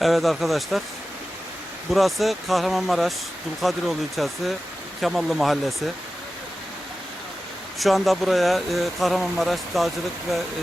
Evet arkadaşlar. Burası Kahramanmaraş, Dulkadiroğlu ilçesi, Kemallı Mahallesi. Şu anda buraya e, Kahramanmaraş Dağcılık ve e,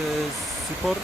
Spor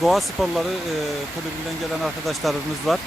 Doğa Sporları e, kulübünden gelen arkadaşlarımız var.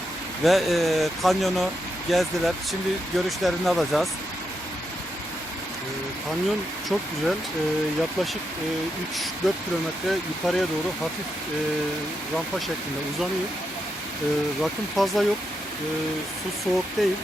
Ve e, kanyonu gezdiler. Şimdi görüşlerini alacağız. Ee, Kanyon çok güzel. Ee, yaklaşık e, 3-4 kilometre yukarıya doğru hafif e, rampa şeklinde uzanıyor. Ee, rakım fazla yok. Ee, su soğuk değil.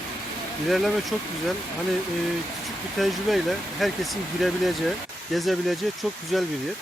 İlerleme çok güzel. Hani e, küçük bir tecrübeyle herkesin girebileceği, gezebileceği çok güzel bir yer.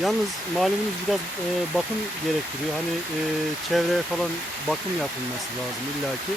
Yalnız malumunuz biraz e, bakım gerektiriyor. Hani e, çevreye falan bakım yapılması lazım illaki.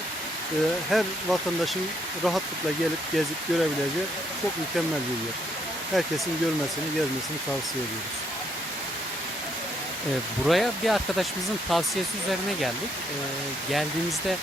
E, her vatandaşın rahatlıkla gelip gezip görebileceği çok mükemmel bir yer. Herkesin görmesini, gezmesini tavsiye ediyoruz. Ee, Buraya bir arkadaşımızın tavsiyesi üzerine geldik. Ee, Geldiğimizde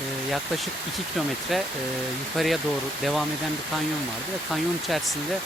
e, yaklaşık 2 kilometre e, yukarıya doğru devam eden bir kanyon vardı ve kanyon içerisinde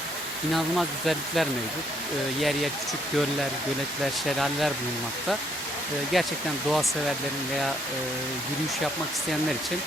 inanılmaz güzellikler mevcut. Ee, Yer yer küçük göller, göletler, şelaleler bulunmakta. Ee, Gerçekten doğa severlerin veya e, yürüyüş yapmak isteyenler için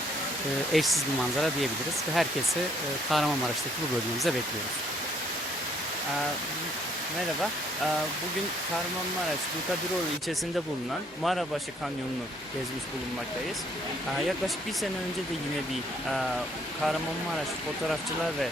e, eşsiz bir manzara diyebiliriz ve herkesi e, Kahramanmaraş'taki bu bölgemize bekliyoruz. Aa, Merhaba. Aa, Bugün Kahramanmaraş, Dulkadiroğlu ilçesinde bulunan Mağarabaşı Kanyonu'nu gezmiş bulunmaktayız. Aa, Yaklaşık bir sene önce de yine bir aa, Kahramanmaraş Fotoğrafçılar ve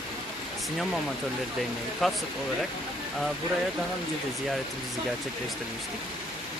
Sinema Amatörleri Derneği KAFSAT olarak aa, buraya daha önce de ziyaretimizi gerçekleştirmiştik.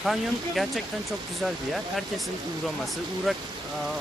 Kanyon gerçekten çok güzel bir yer. Herkesin uğraması, uğrak aa,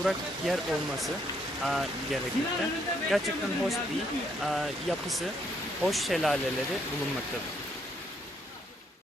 uğrak yer olması aa, gerekmekte. Gerçekten hoş bir aa, yapısı, hoş şelaleleri bulunmaktadır.